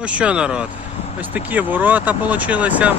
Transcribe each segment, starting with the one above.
Ну що, народ, ось такі ворота получилися.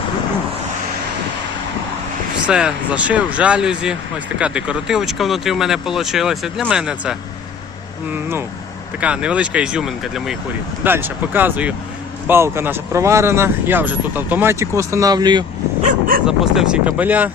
Все зашив, жалюзі, ось така декоративочка внутрі в мене вийшла. Для мене це ну, така невеличка ізюминка для моїх воріт. Далі показую. Балка наша проварена. Я вже тут автоматику встановлюю. Запустив всі кабеля.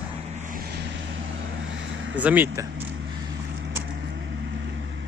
Замітьте.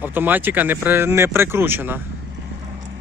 Автоматика не, при, не прикручена.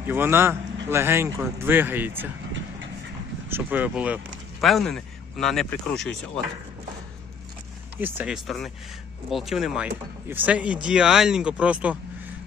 І вона легенько двигається. Щоб ви були впевнені, вона не прикручується. От. І з цієї сторони болтів немає. І все ідеальненько, просто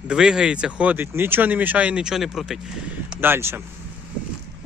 двигається, ходить, нічого не мішає, нічого не крутить. Далі.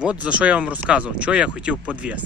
От за що я вам розказував, що я хотів подвіс.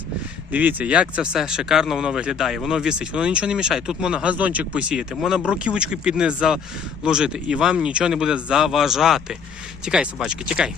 Дивіться, як це все шикарно воно виглядає. Воно вісить, воно нічого не мішає. Тут можна газончик посіяти, можна бруківочку під низ заложити, і вам нічого не буде заважати. Тікай, собачки, тікай.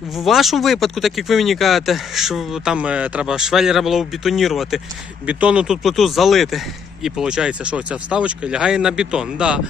В вашому випадку, так як ви мені кажете, що там е, треба швеллера було бетонірувати, бетону тут плиту залити. І виходить, що ця вставочка лягає на бетон. Да.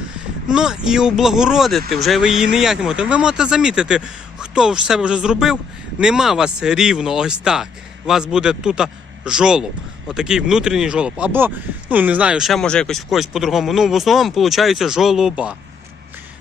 Ну і облагородити вже ви її ніяк не можете. Ви можете замітити, хто себе вже зробив, нема вас рівно ось так. У вас буде тут жолоб. Отакий внутрішній жолоб. Або, ну не знаю, ще може якось в когось по-другому. Ну, в основному виходить жолоба.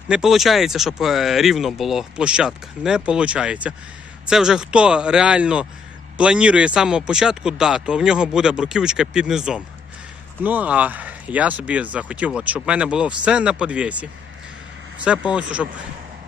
Не виходить, щоб е, рівно було площадка. Не виходить. Це вже хто реально планує з самого початку, да, то в нього буде бруківочка під низом. Ну а я собі захотів, от, щоб в мене було все на подвісі. Все повністю, щоб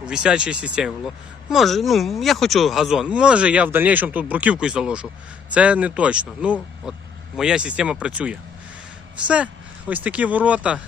у висячій системі було. Може, ну, я хочу газон. Може, я в дальнішому тут бруківкою заложу. Це не точно. Ну, от моя система працює. Все, ось такі ворота.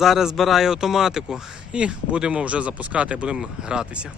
Зараз збираю автоматику і будемо вже запускати, будемо гратися.